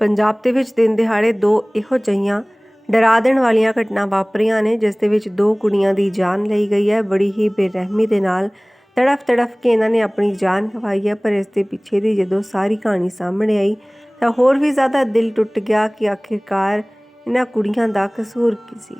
ਪੰਜਾਬ ਦੇ ਵਿੱਚ ਦਿਨ ਦਿਹਾੜੇ ਦੋ ਇਹੋ ਜਿਹੀਆਂ ਡਰਾ ਦੇਣ ਵਾਲੀਆਂ ਘਟਨਾ ਵਾਪਰੀਆਂ ਨੇ, ਜਿਸ ਦੇ ਵਿੱਚ ਦੋ ਕੁੜੀਆਂ ਦੀ ਜਾਨ ਲਈ ਗਈ ਹੈ। ਬੜੀ ਹੀ ਬੇਰਹਿਮੀ ਦੇ ਨਾਲ ਤੜਫ ਤੜਫ ਕੇ ਇਹਨਾਂ ਨੇ ਆਪਣੀ ਜਾਨ ਗਵਾਈ ਹੈ, ਪਰ ਇਸ ਦੇ ਪਿੱਛੇ ਦੀ ਜਦੋਂ ਸਾਰੀ ਕਹਾਣੀ ਸਾਹਮਣੇ ਆਈ ਤਾਂ ਹੋਰ ਵੀ ਜ਼ਿਆਦਾ ਦਿਲ ਟੁੱਟ ਗਿਆ ਕਿ ਆਖਿਰਕਾਰ ਇਹਨਾਂ ਕੁੜੀਆਂ ਦਾ ਕਸੂਰ ਕੀ ਸੀ।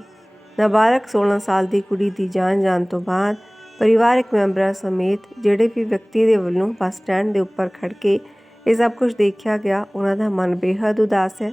ਨਾਬਾਲਗ 16 ਸਾਲ ਦੀ ਕੁੜੀ ਦੀ ਜਾਨ ਜਾਣ ਤੋਂ ਬਾਅਦ ਪਰਿਵਾਰਕ ਮੈਂਬਰਾਂ ਸਮੇਤ ਜਿਹੜੇ ਵੀ ਵਿਅਕਤੀ ਦੇ ਵੱਲੋਂ ਬੱਸ ਸਟੈਂਡ ਦੇ ਉੱਪਰ ਖੜ ਕੇ ਇਹ ਸਭ ਕੁਝ ਦੇਖਿਆ ਗਿਆ, ਉਹਨਾਂ ਦਾ ਮਨ ਬੇਹੱਦ ਉਦਾਸ ਹੈ।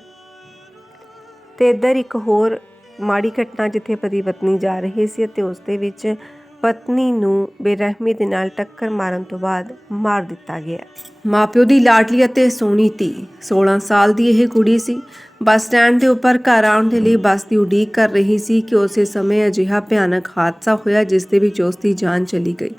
ਤੇ ਇੱਧਰ ਇੱਕ ਹੋਰ ਮਾੜੀ ਘਟਨਾ ਜਿੱਥੇ ਪਤੀ ਪਤਨੀ ਜਾ ਰਹੇ ਸੀ ਅਤੇ ਉਸ ਦੇ ਵਿੱਚ ਪਤਨੀ ਨੂੰ ਬੇਰਹਿਮੀ ਦੇ ਨਾਲ ਟੱਕਰ ਮਾਰਨ ਤੋਂ ਬਾਅਦ ਮਾਰ ਦਿੱਤਾ ਗਿਆ। ਮਾਪਿਓ ਦੀ ਲਾਡਲੀ ਅਤੇ ਸੋਹਣੀ ਧੀ 16 ਸਾਲ ਦੀ ਇਹ ਕੁੜੀ ਸੀ। ਬੱਸ ਸਟੈਂਡ ਦੇ ਉੱਪਰ ਘਰ ਆਉਣ ਦੇ ਲਈ ਬੱਸ ਦੀ ਉਡੀਕ ਕਰ ਰਹੀ ਸੀ ਕਿ ਉਸੇ ਸਮੇਂ ਅਜਿਹਾ ਭਿਆਨਕ ਹਾਦਸਾ ਹੋਇਆ ਜਿਸ ਦੇ ਵਿੱਚ ਉਸ ਦੀ ਜਾਨ ਚਲੀ ਗਈ।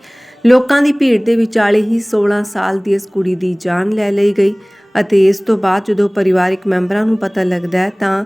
ਲੋਕਾਂ ਦੀ ਭੀੜ ਦੇ ਵਿਚਾਲੇ ਹੀ 16 ਸਾਲ ਦੀ ਇਸ ਕੁੜੀ ਦੀ ਜਾਨ ਲੈ ਲਈ ਗਈ ਅਤੇ ਇਸ ਤੋਂ ਬਾਅਦ ਜਦੋਂ ਪਰਿਵਾਰਕ ਮੈਂਬਰਾਂ ਨੂੰ ਪਤਾ ਲੱਗਦਾ ਹੈ ਤਾਂ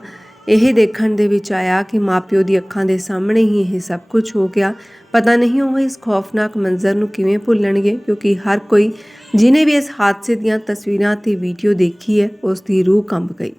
ਇਹ ਦੇਖਣ ਦੇ ਵਿੱਚ ਆਇਆ ਕਿ ਮਾਪਿਓ ਦੀ ਅੱਖਾਂ ਦੇ ਸਾਹਮਣੇ ਹੀ ਇਹ ਸਭ ਕੁਝ ਹੋ ਗਿਆ। ਪਤਾ ਨਹੀਂ ਉਹ ਇਸ ਖੌਫਨਾਕ ਮੰਜ਼ਰ ਨੂੰ ਕਿਵੇਂ ਭੁੱਲਣਗੇ, ਕਿਉਂਕਿ ਹਰ ਕੋਈ ਜਿਨੇ ਵੀ ਇਸ ਹਾਦਸੇ ਦੀਆਂ ਤਸਵੀਰਾਂ ਤੇ ਵੀਡੀਓ ਦੇਖੀ ਹੈ, ਉਸ ਦੀ ਰੂਹ ਕੰਬ ਗਈ।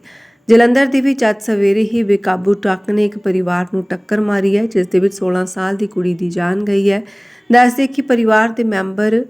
ਜਲੰਧਰ ਦੇ ਵਿੱਚ ਅੱਜ ਸਵੇਰੇ ਹੀ ਬੇਕਾਬੂ ਟਰੱਕ ਨੇ ਇੱਕ ਪਰਿਵਾਰ ਨੂੰ ਟੱਕਰ ਮਾਰੀ ਹੈ, ਜਿਸ ਦੇ ਵਿੱਚ 16 ਸਾਲ ਦੀ ਕੁੜੀ ਦੀ ਜਾਨ ਗਈ ਹੈ। ਦੱਸਦੇ ਕਿ ਪਰਿਵਾਰ ਦੇ ਮੈਂਬਰ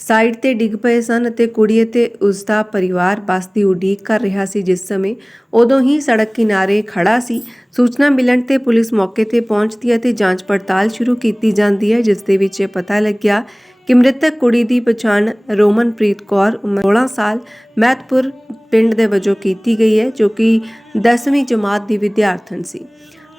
ਸਾਈਡ ਤੇ ਡਿੱਗ ਪਏ ਸਨ ਅਤੇ ਕੁੜੀ ਅਤੇ ਉਸ ਦਾ ਪਰਿਵਾਰ ਬੱਸ ਦੀ ਉਡੀਕ ਕਰ ਰਿਹਾ ਸੀ, ਜਿਸ ਸਮੇਂ ਉਦੋਂ ਹੀ ਸੜਕ ਕਿਨਾਰੇ ਖੜਾ ਸੀ। ਸੂਚਨਾ ਮਿਲਣ ਤੇ ਪੁਲਿਸ ਮੌਕੇ ਤੇ ਪਹੁੰਚਦੀ ਹੈ ਤੇ ਜਾਂਚ ਪੜਤਾਲ ਸ਼ੁਰੂ ਕੀਤੀ ਜਾਂਦੀ ਹੈ, ਜਿਸ ਦੇ ਵਿੱਚ ਇਹ ਪਤਾ ਲੱਗਿਆ ਕਿ ਮ੍ਰਿਤਕ ਕੁੜੀ ਦੀ ਪਛਾਣ ਰੋਮਨਪ੍ਰੀਤ ਕੌਰ ਉਮਰ 16 ਸਾਲ ਮਹਿਤਪੁਰ ਪਿੰਡ ਦੇ ਵਜੋਂ ਕੀਤੀ ਗਈ ਹੈ, ਜੋ ਕਿ 10ਵੀਂ ਜਮਾਤ ਦੀ ਵਿਦਿਆਰਥਣ ਸੀ।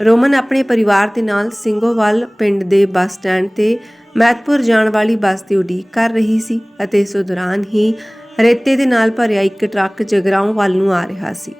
ਰੋਮਨ ਆਪਣੇ ਪਰਿਵਾਰ ਦੇ ਨਾਲ ਸਿੰਗੋਵਾਲ ਪਿੰਡ ਦੇ ਬੱਸ ਸਟੈਂਡ ਤੇ ਮਹਿਤਪੁਰ ਜਾਣ ਵਾਲੀ ਬੱਸ ਦੀ ਉਡੀਕ ਕਰ ਰਹੀ ਸੀ ਅਤੇ ਇਸ ਦੌਰਾਨ ਹੀ ਰੇਤੇ ਦੇ ਨਾਲ ਭਰਿਆ ਇੱਕ ਟਰੱਕ ਜਗਰਾਉਂ ਵੱਲ ਨੂੰ ਆ ਰਿਹਾ ਸੀ।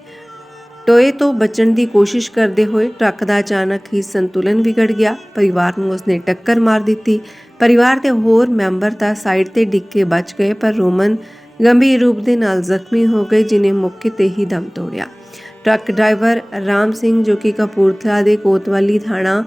ਟੋਏ ਤੋਂ ਬਚਣ ਦੀ ਕੋਸ਼ਿਸ਼ ਕਰਦੇ ਹੋਏ ਟਰੱਕ ਦਾ ਅਚਾਨਕ ਹੀ ਸੰਤੁਲਨ ਵਿਗੜ ਗਿਆ। ਪਰਿਵਾਰ ਨੂੰ ਉਸਨੇ ਟੱਕਰ ਮਾਰ ਦਿੱਤੀ। ਪਰਿਵਾਰ ਦੇ ਹੋਰ ਮੈਂਬਰ ਤਾਂ ਸਾਈਡ ਤੇ ਡਿੱਗ ਕੇ ਬਚ ਗਏ, ਪਰ ਰੋਮਨ ਗੰਭੀਰ ਰੂਪ ਦੇ ਨਾਲ ਜ਼ਖਮੀ ਹੋ ਗਏ, ਜਿਨੇ ਮੌਕੇ ਤੇ ਹੀ ਦਮ ਤੋੜਿਆ। ਟਰੱਕ ਡਰਾਈਵਰ ਰਾਮ ਸਿੰਘ, ਜੋ ਕਿ ਕਪੂਰਥਲਾ ਦੇ ਕੋਤਵਾਲੀ ਥਾਣਾ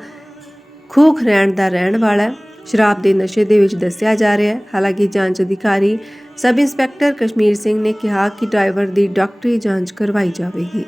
ਖੂਖ ਰਹਿਣ ਦਾ ਰਹਿਣ ਵਾਲਾ ਸ਼ਰਾਬ ਦੇ ਨਸ਼ੇ ਦੇ ਵਿੱਚ ਦੱਸਿਆ ਜਾ ਰਿਹਾ ਹੈ। ਹਾਲਾਂਕਿ ਜਾਂਚ ਅਧਿਕਾਰੀ ਸਬ ਇੰਸਪੈਕਟਰ ਕਸ਼ਮੀਰ ਸਿੰਘ ਨੇ ਕਿਹਾ ਕਿ ਡਰਾਈਵਰ ਦੀ ਡਾਕਟਰੀ ਜਾਂਚ ਕਰਵਾਈ ਜਾਵੇਗੀ।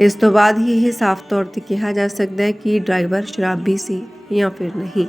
ਇਸ ਤੋਂ ਬਾਅਦ ਹੀ ਇਹ ਸਾਫ਼ ਤੌਰ ਤੇ ਕਿਹਾ ਜਾ ਸਕਦਾ ਹੈ ਕਿ ਡਰਾਈਵਰ ਸ਼ਰਾਬੀ ਸੀ ਜਾਂ ਫਿਰ ਨਹੀਂ।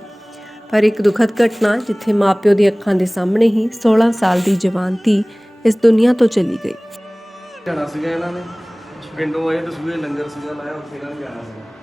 ਪਰ ਇੱਕ ਦੁਖਦ ਘਟਨਾ ਜਿੱਥੇ ਮਾਪਿਓ ਦੀ ਅੱਖਾਂ ਦੇ ਸਾਹਮਣੇ ਹੀ 16 ਸਾਲ ਦੀ ਜਵਾਨ ਧੀ ਇਸ ਦੁਨੀਆ ਤੋਂ ਚਲੀ ਗਈ। ਜਾਣਾ ਸੀਗਾ ਇਹਨਾਂ ਨੇ। ਪਿੰਡੋਂ ਆਏ ਦਸੂਏ ਲੰਗਰ ਸੀਗਾ ਲਾਇਆ ਉੱਥੇ ਇਹਨਾਂ ਨੇ ਜਾਣਾ ਸੀਗਾ।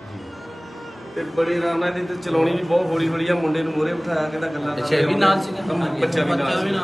ਤੇ ਬੜੀ ਆਰਾਮ ਨਾਲ ਇਹਦੀ ਤੇ ਚਲਾਉਣੀ ਵੀ ਬਹੁਤ ਹੌਲੀ ਹੌਲੀ ਆ ਮੁੰਡੇ ਨੂੰ ਮੋਰੇ ਬਿਠਾਇਆ ਕਹਿੰਦਾ ਗੱਲਾਂ ਅੱਛਾ ਇਹ ਵੀ ਨਾਲ ਸੀਗਾ? ਬੱਚਾ ਵੀ ਨਾਲ ਸੀਗਾ।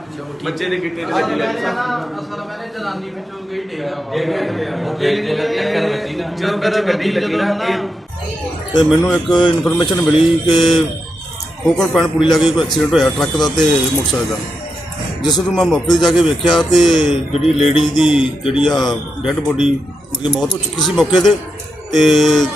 ਅੱਛਾ ਉਹ ਠੀਕ ਬੱਚੇ ਦੇ ਗਿੱਟੇ ਤੇ ਲੱਗੀ ਲੱਗੀ ਅਸਲ ਮੈਨੇ ਜਨਾਨੀ ਵਿੱਚੋਂ ਗਈ ਡੇਗਾ ਜਦੋਂ ਵਿੱਚ ਗੱਡੀ ਲੱਗੀ ਨਾ। ਇਹ ਤੇ ਮੈਨੂੰ ਇੱਕ ਇਨਫੋਰਮੇਸ਼ਨ ਮਿਲੀ ਕਿ ਕੋਕੜ ਪੈਣ ਪੁੜੀ ਲਾਗੇ ਕੋਈ ਐਕਸੀਡੈਂਟ ਹੋਇਆ ਟਰੱਕ ਦਾ ਤੇ ਮੋਟਰਸਾਈਕਲ ਦਾ। ਜਿਸ ਨੂੰ ਮੈਂ ਮੌਕੇ ਤੇ ਜਾ ਕੇ ਵੇਖਿਆ ਤੇ ਜਿਹੜੀ ਲੇਡੀ ਦੀ ਜਿਹੜੀ ਆ ਡੈੱਡ ਬੋਡੀ ਮੌਤ ਹੋ ਚੁੱਕੀ ਸੀ ਮੌਕੇ ਤੇ। ਤੇ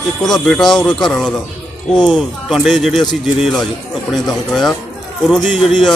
ਇੱਕ ਉਹਦਾ ਬੇਟਾ ਔਰ ਘਰ ਵਾਲਾ ਦਾ ਉਹ ਟਾਂਡੇ ਜਿਹੜੇ ਅਸੀਂ ਜੇਰੇ ਇਲਾਜ ਆਪਣੇ ਦਾਖਲ ਕਰਾਇਆ। ਔਰ ਉਹਦੀ ਜਿਹੜੀ ਆ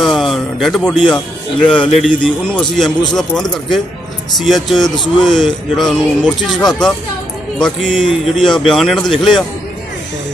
ਡੈੱਡ ਬੋਡੀ ਆ ਲੇਡੀ ਦੀ ਉਹਨੂੰ ਅਸੀਂ ਐਂਬੂਲੈਂਸ ਦਾ ਪ੍ਰਬੰਧ ਕਰਕੇ ਸੀਐਚ ਦਸੂਏ ਜਿਹੜਾ ਉਹਨੂੰ ਮੋਰਚੇ 'ਚ ਚੜਾਤਾ ਬਾਕੀ ਜਿਹੜੀ ਆ ਬਿਆਨ ਇਹਨਾਂ ਦੇ ਲਿਖ ਲਿਆ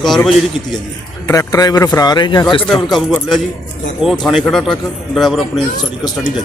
ਕਾਰਵਾਈ ਜਿਹੜੀ ਕੀਤੀ ਜਾਂਦੀ ਹੈ ਟਰੱਕ ਡਰਾਈਵਰ ਫਰਾਰ ਹੈ ਜਾਂ ਟਰੱਕ ਕਿਸ ਤਰ੍ਹਾਂ? ਡਰਾਈਵਰ ਕਾਬੂ ਕਰ ਲਿਆ ਜੀ। ਉਹ ਥਾਣੇ ਖੜਾ ਟਰੱਕ ਡਰਾਈਵਰ ਆਪਣੇ ਸਾਡੀ ਕਸਟਡੀ ਜੀ।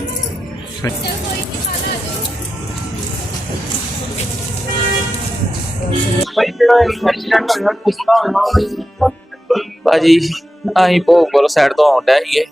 ਭਾਜੀ, ਅਸੀਂ ਭੋਗਪੁਰ ਸਾਈਡ ਤੋਂ ਆਉਂਦਾ ਸੀਗੇ।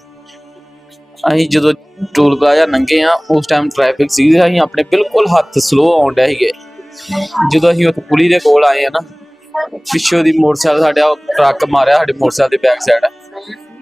ਅਸੀਂ ਜਦੋਂ ਟੋਲ ਪਲਾਜ਼ਾ ਲੰਘੇ ਆ, ਉਸ ਟਾਈਮ ਟ੍ਰੈਫਿਕ ਸੀ ਅਸੀਂ ਆਪਣੇ ਬਿਲਕੁਲ ਹੱਥ ਸਲੋ ਆਉਂਦਾ ਸੀਗੇ। ਜਦੋਂ ਅਸੀਂ ਉੱਥੇ ਪੁਲੀ ਦੇ ਕੋਲ ਆਏ ਆ ਨਾ, ਪਿੱਛੋਂ ਦੀ ਮੋਟਰਸਾਈਕਲ ਸਾਡਾ ਟਰੱਕ ਮਾਰਿਆ ਸਾਡੇ ਮੋਟਰਸਾਈਕਲ ਦੇ ਬੈਕ ਸਾਈਡ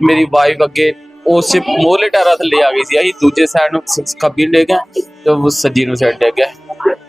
ਮੇਰੀ ਵਾਈਫ ਅੱਗੇ ਉਸ ਮੋਹਲੇ ਟਾਰਾ ਥੱਲੇ ਆ ਗਈ ਸੀ। ਅਸੀਂ ਦੂਜੇ ਸਾਈਡ ਨੂੰ ਖੱਬੀ ਨੂੰ ਡਿੱਗ ਗਏ ਤੇ ਉਹ ਸੱਜੀ ਨੂੰ ਸਾਈਡ ਡਿੱਗ ਗਿਆ।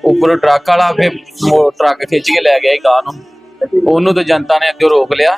ਉੱਪਰੋਂ ਟਰੱਕ ਵਾਲਾ ਫਿਰ ਮੋ- ਟਰੱਕ ਖਿੱਚ ਕੇ ਲੈ ਗਿਆ ਸੀ ਗਾਂ ਨੂੰ। ਉਹਨੂੰ ਤਾਂ ਜਨਤਾ ਨੇ ਅੱਗੇ ਰੋਕ ਲਿਆ।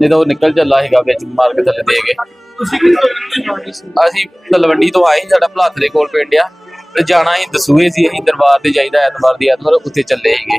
ਜਦੋਂ ਉਹ ਨਿਕਲ ਚੱਲਾ ਸੀਗਾ ਵਿੱਚ ਮਾਰ ਕੇ। ਥੱਲੇ ਦੇ ਗਏ ਅਸੀਂ ਤਲਵੰਡੀ ਤੋਂ ਆਏ ਸਾਡਾ ਭਲਾਤ ਦੇ ਕੋਲ ਪਿੰਡ ਆ। ਤੇ ਜਾਣਾ ਹੀ ਦਸੂਏ ਸੀ ਅਸੀਂ ਦਰਬਾਰ ਤੇ ਜਾਈਦਾ ਐਤਵਾਰ ਦੀ ਐਤਵਾਰ ਉੱਥੇ ਚੱਲੇ ਸੀਗੇ।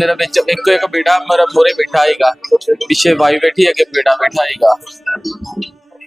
ਮੇਰਾ ਵਿੱਚ ਇੱਕੋ ਇੱਕ ਬੇਟਾ ਮੇਰਾ ਮੋਰੇ ਬੈਠਾ ਹੈਗਾ ਪਿੱਛੇ ਵਾਈ ਬੈਠੀ ਅੱਗੇ ਬੇਟਾ ਬੈਠਾ ਹੈਗਾ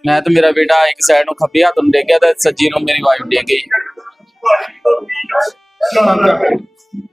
ਮੈਂ ਤੇ ਮੇਰਾ ਬੇਟਾ ਇੱਕ ਸਾਈਡ ਨੂੰ ਖੱਬੇ ਹੱਥ ਨੂੰ ਡਿੱਗਿਆ ਤੇ ਸੱਜੀ ਨੂੰ ਮੇਰੀ ਵਾਈਫ ਡਿੱਗ ਗਈ।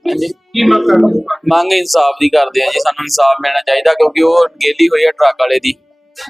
ਹਾਂਜੀ। ਕੀ ਮੰਗ ਕਰਦੇ ਹੋ? ਮੰਗ ਇਨਸਾਫ ਦੀ ਕਰਦੇ ਆ ਜੀ ਸਾਨੂੰ ਇਨਸਾਫ ਮਿਲਣਾ ਚਾਹੀਦਾ ਕਿਉਂਕਿ ਉਹ ਗੇਲੀ ਹੋਈ ਹੈ ਟਰੱਕ ਵਾਲੇ ਦੀ।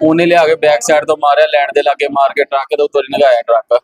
ਉਹਨੇ ਲਿਆ ਕੇ ਬੈਕ ਸਾਈਡ ਤੋਂ ਮਾਰਿਆ ਲੈਣ ਦੇ ਲਾਗੇ ਮਾਰ ਕੇ ਟਰੱਕ ਦੇ ਉੱਤੋਂ ਹੀ ਲਗਾਇਆ ਟਰੱਕ।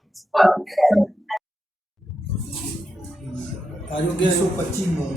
ਆਜੋਗੇ 125 ਨੂੰ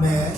ਮੈਂ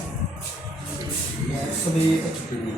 ਮੈਂ ਪਤਨੀ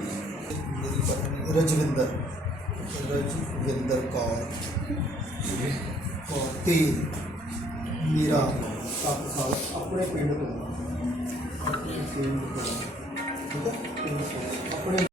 ਰਜਵਿੰਦਰ। ਰਜਵਿੰਦਰ ਕੌਰ। ਕੌਰ ਤੇ ਮੇਰਾ ਸੱਤ ਸਾਲ ਆਪਣੇ ਪਿੰਡ ਤੋਂ। ਆਪਣੇ ਪਿੰਡ ਤੋਂ ਠੀਕ ਹੈ? ਪਿੰਡ ਤੋਂ ਆਪਣੇ